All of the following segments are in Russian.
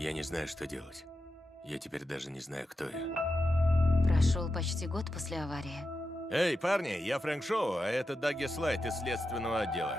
Я не знаю, что делать. Я теперь даже не знаю, кто я. Прошел почти год после аварии. Эй, парни, я Фрэнк Шоу, а это Даги Слайд из следственного отдела.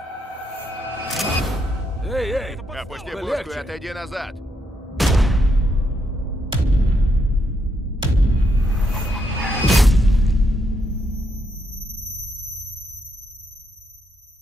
Эй, эй! Опусти пушку и отойди назад.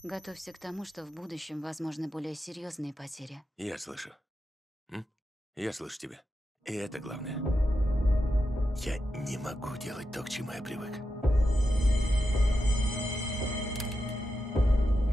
Готовься к тому, что в будущем возможны более серьезные потери. Я слышу. М? Я слышу тебя. И это главное. Я не могу делать то, к чему я привык.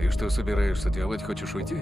И что собираешься делать? Хочешь уйти?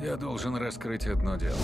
Я должен раскрыть одно дело.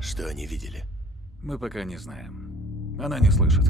Что они видели? Мы пока не знаем. Она не слышит.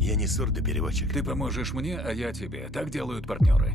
Я не сурдопереводчик. Ты поможешь мне, а я тебе. Так делают партнеры.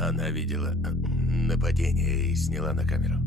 Она видела э, нападение и сняла на камеру.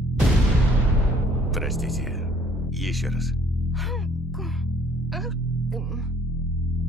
Простите, еще раз.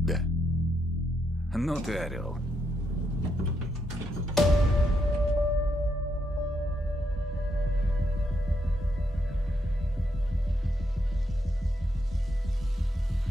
Да. Ну ты орел.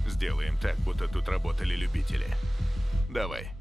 Сделаем так, будто тут работали любители. Давай.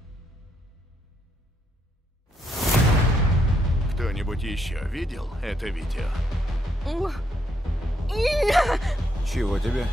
Кто-нибудь еще видел это видео? Чего тебе?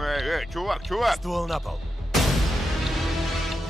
Эй, эй, чувак, чувак! Ствол на пол.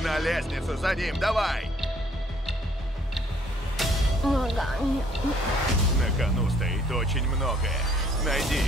На лестницу за ним, давай! На кону стоит очень многое. Найди.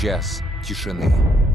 Час тишины.